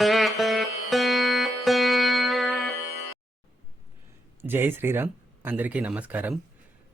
జై శ్రీరామ్. అందరికీ నమస్కారం.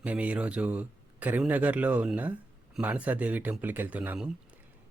మేము ఈరోజు కరీంనగర్లో ఉన్న మానసాదేవి టెంపుల్కి వెళ్తున్నాము.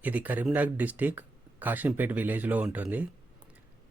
ఇది కరీంనగర్ డిస్టిక్ కాశంపేట్ విలేజ్లో ఉంటుంది.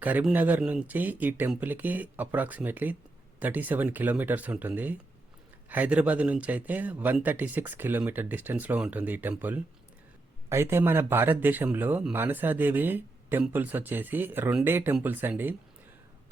కరీంనగర్ నుంచి ఈ టెంపుల్కి అప్రాక్సిమేట్లీ థర్టీ సెవెన్ కిలోమీటర్స్ ఉంటుంది. హైదరాబాద్ నుంచి అయితే వన్ థర్టీ సిక్స్ కిలోమీటర్ డిస్టెన్స్లో ఉంటుంది ఈ టెంపుల్. అయితే మన భారతదేశంలో మానసాదేవి టెంపుల్స్ వచ్చేసి రెండే టెంపుల్స్ అండి.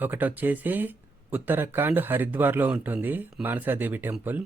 ఒకటి వచ్చేసి ఉత్తరాఖండ్ హరిద్వార్లో ఉంటుంది మానసాదేవి టెంపుల్.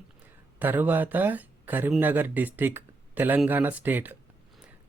తరువాత కరీంనగర్ డిస్టిక్ తెలంగాణ స్టేట్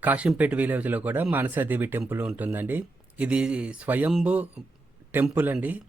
కాశంపేట విలేజ్లో కూడా మానసాదేవి టెంపుల్ ఉంటుందండి. ఇది స్వయంభు టెంపుల్ అండి.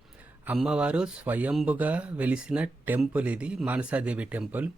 అమ్మవారు స్వయంభుగా వెలిసిన టెంపుల్ ఇది మానసాదేవి టెంపుల్.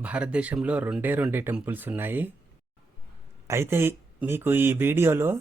భారతదేశంలో రెండే రెండే టెంపుల్స్ ఉన్నాయి. అయితే మీకు ఈ వీడియోలో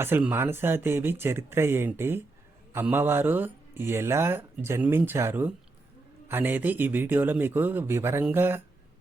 అసలు మానసాదేవి చరిత్ర ఏంటి? అమ్మవారు ఎలా జన్మించారు అనేది ఈ వీడియోలో మీకు వివరంగా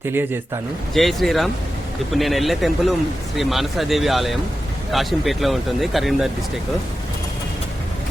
తెలియజేస్తాను. జై శ్రీరామ్. ఇప్పుడు నేను వెళ్ళే టెంపుల్ శ్రీ మానసాదేవి ఆలయం కాశంపేటలో ఉంటుంది కరీంనగర్ డిస్టిక్.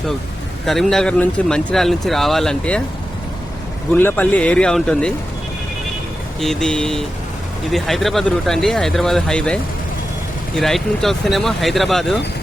సో కరీంనగర్ నుంచి మంచిర్యాల నుంచి రావాలంటే గుండ్లపల్లి ఏరియా ఉంటుంది. ఇది ఇది హైదరాబాద్ రూట్ అండి హైదరాబాద్ హైవే. ఈ రైట్ నుంచి వస్తేనేమో హైదరాబాదు.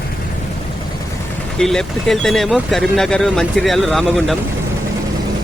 ఈ లెఫ్ట్కి వెళ్తేనేమో కరీంనగర్ మంచిర్యాల రామగుండం.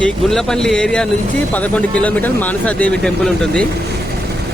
ఈ గుండ్లపల్లి ఏరియా నుంచి పదకొండు కిలోమీటర్లు మానసాదేవి టెంపుల్ ఉంటుంది.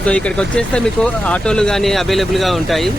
సో ఇక్కడికి వచ్చేస్తే మీకు ఆటోలు కానీ అవైలబుల్గా ఉంటాయి.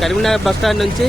కరీంనగర్ బస్ స్టాండ్ నుంచి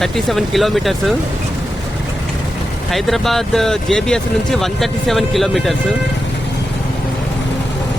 thirty seven kilometres. Hyderabad JBS నుంచి one thirty seven kilometres.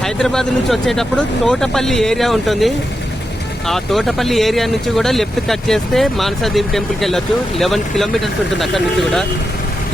Hyderabad నుంచి వచ్చేటప్పుడు తోటపల్లి ఏరియా ఉంటుంది. ఆ తోటపల్లి ఏరియా నుంచి కూడా లెఫ్ట్ కట్ చేస్తే మానసాదేవి టెంపుల్కి వెళ్ళొచ్చు. లెవెన్ కిలోమీటర్స్ ఉంటుంది అక్కడ నుంచి కూడా.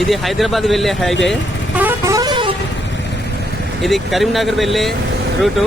ఇది హైదరాబాద్ వెళ్ళే హైవే. ఇది కరీంనగర్ వెళ్ళే రూటు.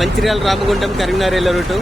మంచిర్యాల రామగుండం కరీంనగర్ వెళ్ళే రూటు.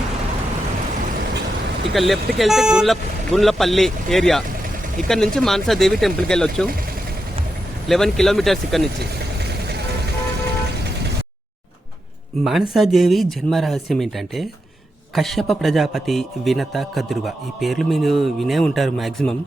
ఇక లెఫ్ట్కి వెళ్తే గుండ్ల గుండ్లపల్లి ఏరియా. ఇక్కడ నుంచి మానసాదేవి టెంపుల్కి వెళ్ళొచ్చు. లెవెన్ కిలోమీటర్స్ ఇక్కడ నుంచి. మానసాదేవి జన్మ రహస్యం ఏంటంటే కశ్యప ప్రజాపతి వినత కద్రువ. ఈ పేర్లు మీరు వినే ఉంటారు మ్యాక్సిమం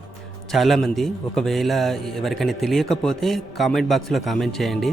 చాలామంది. ఒకవేళ ఎవరికైనా తెలియకపోతే కామెంట్ బాక్స్లో కామెంట్ చేయండి.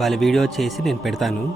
వాళ్ళ వీడియో చేసి నేను పెడతాను.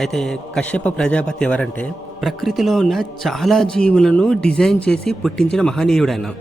అయితే కశ్యప ప్రజాపతి ఎవరంటే ప్రకృతిలో ఉన్న చాలా జీవులను డిజైన్ చేసి పుట్టించిన మహనీయుడైన.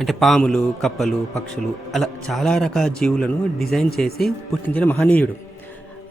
అంటే పాములు కప్పలు పక్షులు అలా చాలా రకాల జీవులను డిజైన్ చేసి పుట్టించిన మహనీయుడు.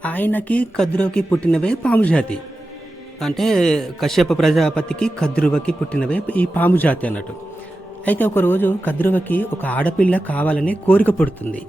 ఆయనకి కద్రోకి పుట్టినవే పాము జాతి. అంటే కశ్యప ప్రజాపతికి కద్రువకి పుట్టినవే ఈ పాము జాతి అన్నట్టు. అయితే ఒకరోజు కద్రువకి ఒక ఆడపిల్ల కావాలనే కోరిక పుడుతుంది.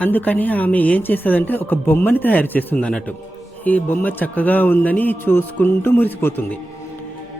అందుకని ఆమె ఏం చేస్తుందంటే ఒక బొమ్మని తయారు చేస్తుంది అన్నట్టు. ఈ బొమ్మ చక్కగా ఉందని చూసుకుంటూ మురిసిపోతుంది.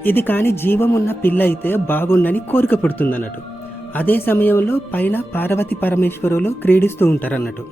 ఇది కానీ జీవం ఉన్న పిల్ల అయితే బాగుందని కోరిక పుడుతుంది అన్నట్టు. అదే సమయంలో పైన పార్వతి పరమేశ్వరులు క్రీడిస్తూ ఉంటారు అన్నట్టు.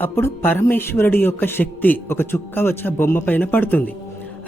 అప్పుడు పరమేశ్వరుడి యొక్క శక్తి ఒక చుక్క వచ్చి ఆ బొమ్మ పైన పడుతుంది.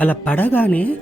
అలా పడగానే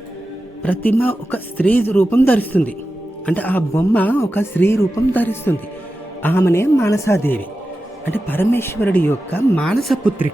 ప్రతిమ ఒక స్త్రీ రూపం ధరిస్తుంది. అంటే ఆ బొమ్మ ఒక స్త్రీ రూపం ధరిస్తుంది. ఆమెనే మానసాదేవి. అంటే పరమేశ్వరుడి యొక్క మానస పుత్రిక.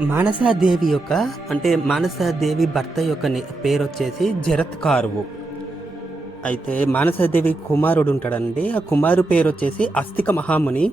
మానసాదేవి యొక్క అంటే మానసాదేవి భర్త యొక్క పేరు వచ్చేసి జరత్కారువు. అయితే మానసాదేవి కుమారుడు ఉంటాడండి. ఆ కుమారు పేరు వచ్చేసి అస్థిక మహాముని.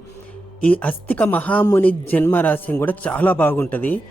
ఈ అస్థిక మహాముని జన్మ రహస్యం కూడా చాలా బాగుంటుంది.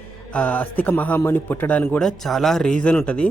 అస్థిక మహామ్మని పుట్టడానికి కూడా చాలా రీజన్ ఉంటుంది.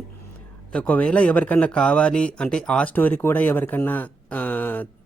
ఒకవేళ ఎవరికన్నా కావాలి అంటే ఆ స్టోరీ కూడా ఎవరికన్నా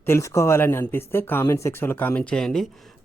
తెలుసుకోవాలని అనిపిస్తే కామెంట్ సెక్షన్లో కామెంట్ చేయండి.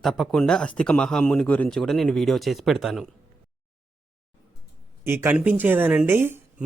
తప్పకుండా అస్థిక మహాముని గురించి కూడా నేను వీడియో చేసి పెడతాను. ఈ కనిపించేదానండి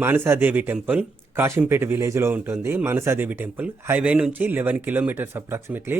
మానసాదేవి టెంపుల్. కాశంపేట విలేజ్లో ఉంటుంది మానసాదేవి టెంపుల్. హైవే నుంచి లెవెన్ కిలోమీటర్స్ అప్రాక్సిమేట్లీ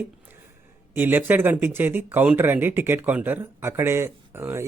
ఈ లెఫ్ట్ సైడ్ కనిపించేది కౌంటర్ అండి టికెట్ కౌంటర్. అక్కడే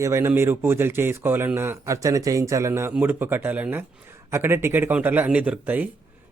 ఏవైనా మీరు పూజలు చేసుకోవాలన్నా అర్చన చేయించాలన్నా ముడుపు కట్టాలన్నా అక్కడే టికెట్ కౌంటర్లో అన్నీ దొరుకుతాయి.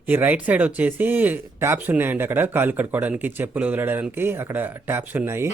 ఈ రైట్ సైడ్ వచ్చేసి ట్యాప్స్ ఉన్నాయండి అక్కడ కాలు కడుక్కోవడానికి చెప్పులు వదలడానికి అక్కడ ట్యాప్స్ ఉన్నాయి.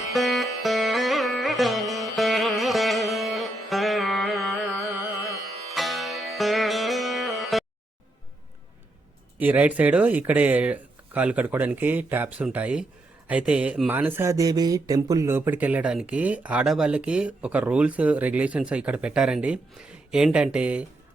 ఈ రైట్ సైడ్ ఇక్కడే కాలు కడుక్కోవడానికి ట్యాప్స్ ఉంటాయి. అయితే మానసాదేవి టెంపుల్ లోపలికి వెళ్ళడానికి ఆడవాళ్ళకి ఒక రూల్స్ రెగ్యులేషన్స్ ఇక్కడ పెట్టారండి. ఏంటంటే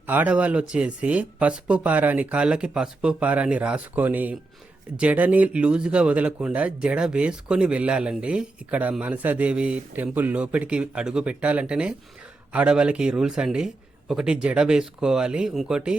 ఆడవాళ్ళు వచ్చేసి పసుపు పారాని కాళ్ళకి పసుపు పారాని రాసుకొని జడని లూజ్గా వదలకుండా జడ వేసుకొని వెళ్ళాలండి. ఇక్కడ మనసాదేవి టెంపుల్ లోపలికి అడుగు పెట్టాలంటేనే ఆడవాళ్ళకి ఈ రూల్స్ అండి. ఒకటి జడ వేసుకోవాలి ఇంకోటి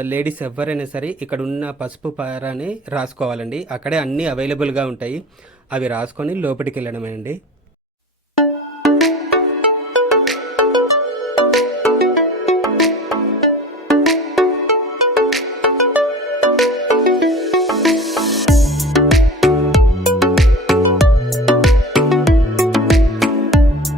లేడీస్ ఎవరైనా సరే ఇక్కడ ఉన్న పసుపు పారాని రాసుకోవాలండి. అక్కడే అన్నీ అవైలబుల్గా ఉంటాయి. అవి రాసుకొని లోపలికి వెళ్ళడమే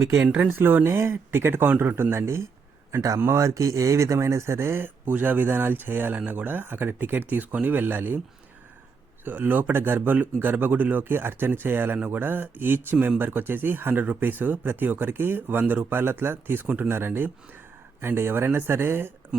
మీకు ఎంట్రన్స్లోనే టికెట్ కౌంటర్ ఉంటుందండి. అంటే అమ్మవారికి ఏ విధమైన సరే పూజా విధానాలు చేయాలన్నా కూడా అక్కడ టికెట్ తీసుకొని వెళ్ళాలి. సో లోపల గర్భ గర్భగుడిలోకి అర్చన చేయాలన్నా కూడా ఈచ్ మెంబర్కి వచ్చేసి హండ్రెడ్ రూపీస్ ప్రతి ఒక్కరికి వంద రూపాయలు అట్లా తీసుకుంటున్నారండి. అండ్ ఎవరైనా సరే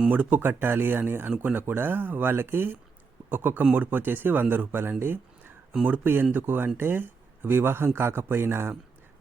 ముడుపు కట్టాలి అని అనుకున్నా కూడా వాళ్ళకి ఒక్కొక్క ముడుపు వచ్చేసి వంద రూపాయలండి. ముడుపు ఎందుకు అంటే వివాహం కాకపోయినా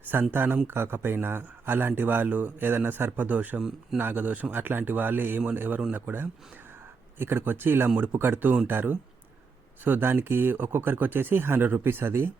సంతానం కాకపోయినా అలాంటి వాళ్ళు ఏదైనా సర్పదోషం నాగదోషం అట్లాంటి వాళ్ళు ఏమో ఎవరున్నా కూడా ఇక్కడికి వచ్చి ఇలా ముడుపు కడుతూ ఉంటారు. సో దానికి ఒక్కొక్కరికి వచ్చేసి హండ్రెడ్ రూపీస్ అది.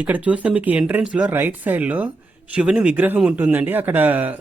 ఇక్కడ చూస్తే మీకు ఎంట్రన్స్లో రైట్ సైడ్లో శివుని విగ్రహం ఉంటుందండి. అక్కడ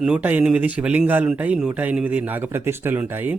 నూట ఎనిమిది శివలింగాలు ఉంటాయి నూట ఎనిమిది నాగప్రతిష్టలు ఉంటాయి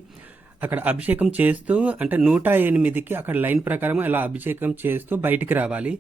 అక్కడ అభిషేకం చేస్తూ అంటే నూట ఎనిమిదికి అక్కడ లైన్ ప్రకారం ఇలా అభిషేకం చేస్తూ బయటికి రావాలి.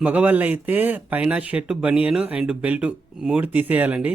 మగవాళ్ళు అయితే పైన షర్టు బనియన్ అండ్ బెల్ట్ మూడు తీసేయాలండి.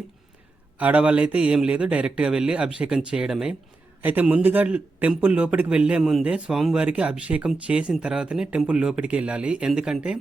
ఆడవాళ్ళు అయితే ఏం లేదు డైరెక్ట్గా వెళ్ళి అభిషేకం చేయడమే. అయితే ముందుగా టెంపుల్ లోపలికి వెళ్ళే ముందే స్వామివారికి అభిషేకం చేసిన తర్వాతనే టెంపుల్ లోపలికి వెళ్ళాలి. ఎందుకంటే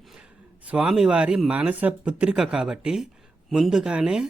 స్వామివారి మానస పుత్రిక కాబట్టి ముందుగానే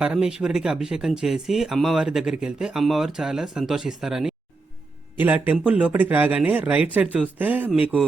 పరమేశ్వరుడికి అభిషేకం చేసి అమ్మవారి దగ్గరికి వెళ్తే అమ్మవారు చాలా సంతోషిస్తారని. ఇలా టెంపుల్ లోపలికి రాగానే రైట్ సైడ్ చూస్తే మీకు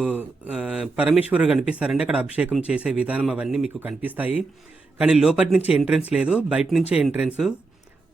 పరమేశ్వరుడు కనిపిస్తారండి. అక్కడ అభిషేకం చేసే విధానం అవన్నీ మీకు కనిపిస్తాయి. కానీ లోపటి నుంచి ఎంట్రన్స్ లేదు. బయట నుంచే ఎంట్రన్స్.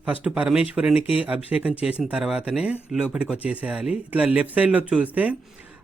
ఫస్ట్ పరమేశ్వరునికి అభిషేకం చేసిన తర్వాతనే లోపలికి వచ్చేసేయాలి. ఇట్లా లెఫ్ట్ సైడ్లో చూస్తే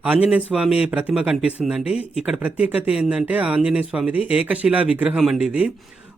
ఆంజనేయ స్వామి ప్రతిమ కనిపిస్తుందండి. ఇక్కడ ప్రత్యేకత ఏంటంటే ఆంజనేయ స్వామిది ఏకశిలా విగ్రహం అండి ఇది.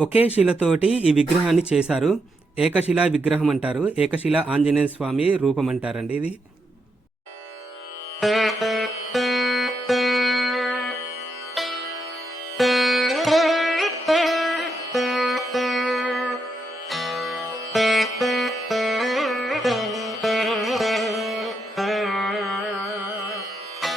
ఒకే శిలతోటి ఈ విగ్రహాన్ని చేశారు. ఏకశిలా విగ్రహం అంటారు. ఏకశిలా ఆంజనేయ స్వామి రూపం అంటారండి ఇది.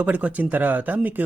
లోపలికి వచ్చిన తర్వాత మీకు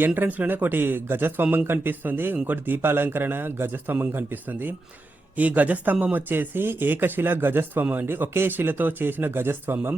ఎంట్రన్స్లోనే ఒకటి గజస్తంభం కనిపిస్తుంది ఇంకోటి దీపాలంకరణ గజస్తంభం కనిపిస్తుంది. ఈ గజస్తంభం వచ్చేసి ఏకశిల గజస్తంభం అండి. ఒకే శిలతో చేసిన గజస్తంభం.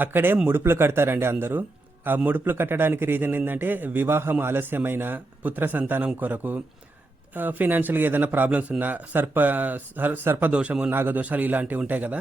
అక్కడే ముడుపులు కడతారండి అందరూ. ఆ ముడుపులు కట్టడానికి రీజన్ ఏంటంటే వివాహం ఆలస్యమైన పుత్ర సంతానం కొరకు ఫినాన్షియల్గా ఏదైనా ప్రాబ్లమ్స్ ఉన్నా సర్ప సర్- సర్పదోషము నాగదోషాలు ఇలాంటివి ఉంటాయి కదా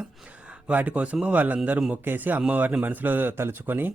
వాటి కోసము వాళ్ళందరూ మొక్కేసి అమ్మవారిని మనసులో తలుచుకొని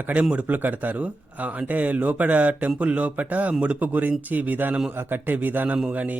అక్కడే ముడుపులు కడతారు. అంటే లోపల టెంపుల్ లోపల ముడుపు గురించి విధానము కట్టే విధానము కానీ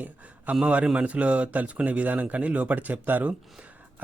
అమ్మవారిని మనసులో తలుచుకునే విధానం కానీ లోపల చెప్తారు.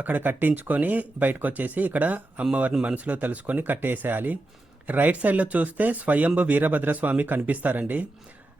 అక్కడ కట్టించుకొని బయటకు వచ్చేసి ఇక్కడ అమ్మవారిని మనసులో తలుచుకొని కట్టేసేయాలి. రైట్ సైడ్లో చూస్తే స్వయంభు వీరభద్ర స్వామి కనిపిస్తారండి.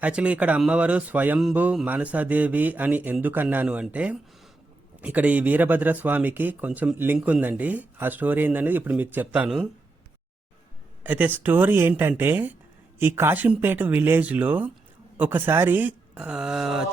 యాక్చువల్లీ ఇక్కడ అమ్మవారు స్వయంభు మానసాదేవి అని ఎందుకన్నాను అంటే ఇక్కడ ఈ వీరభద్ర స్వామికి కొంచెం లింక్ ఉందండి. ఆ స్టోరీ ఏందనేది ఇప్పుడు మీకు చెప్తాను. అయితే స్టోరీ ఏంటంటే ఈ కాశింపేట విలేజ్లో ఒకసారి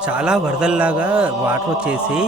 చాలా వరదల్లాగా వాటర్ వచ్చేసి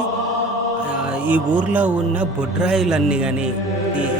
ఈ ఊర్లో ఉన్న బొడ్రాయిలన్నీ కానీ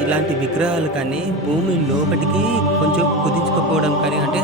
ఇలాంటి విగ్రహాలు కానీ భూమి లోపలికి కొంచెం కుదించుకపోవడం కానీ అంటే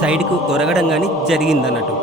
సైడ్కు ఒరగడం కానీ జరిగింది అన్నట్టు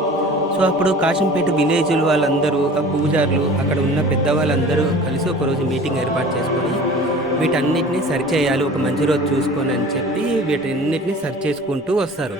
సో అప్పుడు కాశంపేట విలేజ్లు వాళ్ళందరూ ఆ పూజారులు అక్కడ ఉన్న పెద్దవాళ్ళందరూ కలిసి ఒకరోజు మీటింగ్ ఏర్పాటు చేసుకొని వీటన్నిటిని సరిచేయాలి ఒక మంచి రోజు చూసుకొని అని చెప్పి వీటన్నిటిని సరి చేసుకుంటూ వస్తారు.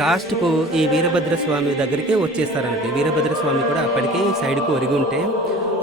లాస్ట్కు ఈ వీరభద్ర స్వామి దగ్గరికి వచ్చేస్తారన్నట్టు వీరభద్ర స్వామి కూడా అప్పటికి సైడ్కు ఒరిగి ఉంటే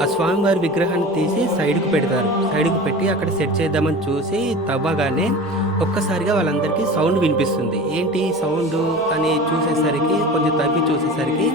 ఆ స్వామివారి విగ్రహాన్ని తీసి సైడ్కు పెడతారు. సైడ్కు పెట్టి అక్కడ సెట్ చేద్దామని చూసి తవ్వగానే ఒక్కసారిగా వాళ్ళందరికీ సౌండ్ వినిపిస్తుంది. ఏంటి సౌండ్ అని చూసేసరికి కొంచెం తవ్వి చూసేసరికి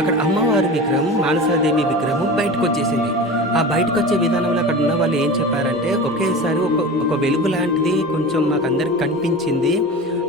అక్కడ అమ్మవారి విగ్రహం మానసాదేవి విగ్రహం బయటకు వచ్చేసింది. ఆ బయటకు వచ్చే విధానంలో అక్కడ ఉన్న వాళ్ళు ఏం చెప్పారంటే ఒకేసారి ఒక ఒక వెలుగు లాంటిది కొంచెం మాకు అందరికి కనిపించింది.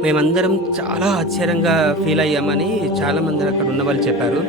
మేమందరం చాలా ఆశ్చర్యంగా ఫీల్ అయ్యామని చాలామంది అక్కడ ఉన్న వాళ్ళు చెప్పారు.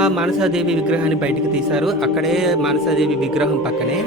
ఆ మానసాదేవి విగ్రహాన్ని బయటకు తీశారు. అక్కడే మానసాదేవి విగ్రహం పక్కనే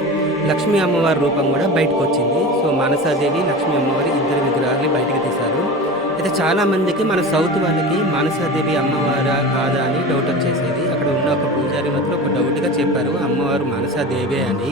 లక్ష్మీ అమ్మవారి రూపం కూడా బయటకు వచ్చింది సో మానసాదేవి లక్ష్మీ అమ్మవారి ఇద్దరు విగ్రహాలు బయటకు తీశారు. అయితే చాలామందికి మన సౌత్ వాళ్ళకి మానసాదేవి అమ్మవారా కాదా అని డౌట్ వచ్చేసేది. అక్కడ ఉన్న ఒక పూజారి ఒక డౌట్గా చెప్పారు అమ్మవారు మనసాదేవే అని.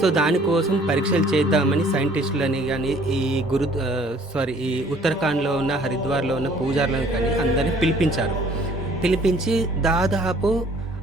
సో దానికోసం పరీక్షలు చేద్దామని సైంటిస్టులని కానీ ఈ గురు సారీ ఈ ఉత్తరాఖండ్లో ఉన్న హరిద్వార్లో ఉన్న పూజారులను కానీ అందరిని పిలిపించారు. పిలిపించి దాదాపు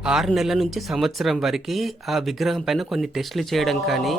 ఆరు నెలల నుంచి సంవత్సరం వరకు ఆ విగ్రహం పైన కొన్ని టెస్టులు చేయడం కానీ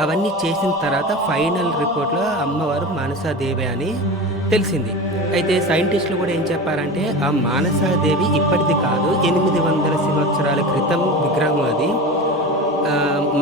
అవన్నీ చేసిన తర్వాత ఫైనల్ రిపోర్ట్లో అమ్మవారు మానసాదేవి అని తెలిసింది. అయితే సైంటిస్టులు కూడా ఏం చెప్పారంటే ఆ మానసాదేవి ఇప్పటిది కాదు ఎనిమిది వందల సంవత్సరాల క్రితం విగ్రహం అది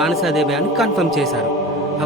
మానసాదేవి అని కన్ఫర్మ్ చేశారు.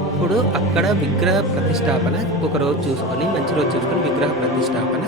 అప్పుడు అక్కడ విగ్రహ ప్రతిష్టాపన ఒక రోజు చూసుకొని మంచి రోజు చూసుకొని విగ్రహ ప్రతిష్టాపన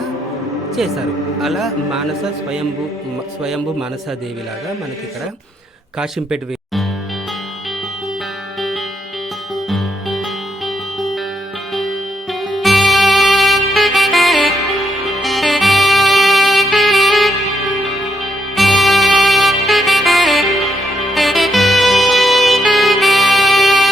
చేశారు. అలా మానస స్వయంభు స్వయంభూ స్వయంభు మానసాదేవి లాగా మనకి ఇక్కడ కాశింపేట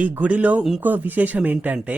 ఈ గుడిలో ఇంకో విశేషం ఏంటంటే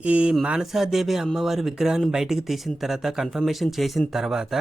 ఈ మానసాదేవి అమ్మవారి విగ్రహాన్ని బయటికి తీసిన తర్వాత కన్ఫర్మేషన్ చేసిన తర్వాత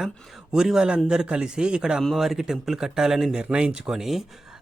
ఊరి వాళ్ళందరూ కలిసి ఇక్కడ అమ్మవారికి టెంపుల్ కట్టాలని నిర్ణయించుకొని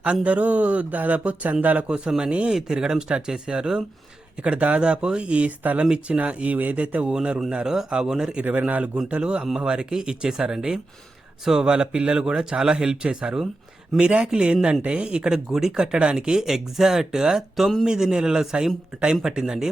అందరూ దాదాపు చందాల కోసమని తిరగడం స్టార్ట్ చేశారు. ఇక్కడ దాదాపు ఈ స్థలం ఇచ్చిన ఈ ఏదైతే ఓనర్ ఉన్నారో ఆ ఓనర్ ఇరవై నాలుగు గుంటలు అమ్మవారికి ఇచ్చేశారండి. సో వాళ్ళ పిల్లలు కూడా చాలా హెల్ప్ చేశారు. మిరాకిల్ ఏంటంటే ఇక్కడ గుడి కట్టడానికి ఎగ్జాక్ట్గా తొమ్మిది నెలల టైం టైం పట్టిందండి.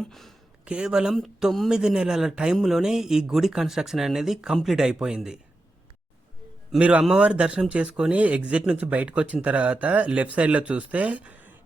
కేవలం తొమ్మిది నెలల టైంలోనే ఈ గుడి కన్స్ట్రక్షన్ అనేది కంప్లీట్ అయిపోయింది. మీరు అమ్మవారి దర్శనం చేసుకొని ఎగ్జిట్ నుంచి బయటకు వచ్చిన తర్వాత లెఫ్ట్ సైడ్లో చూస్తే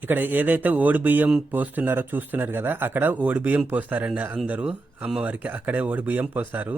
ఇక్కడ ఏదైతే ఓడి బియ్యం పోస్తున్నారో చూస్తున్నారు కదా అక్కడ ఓడి బియ్యం పోస్తారండి అందరూ. అమ్మవారికి అక్కడే ఓడి బియ్యం పోస్తారు.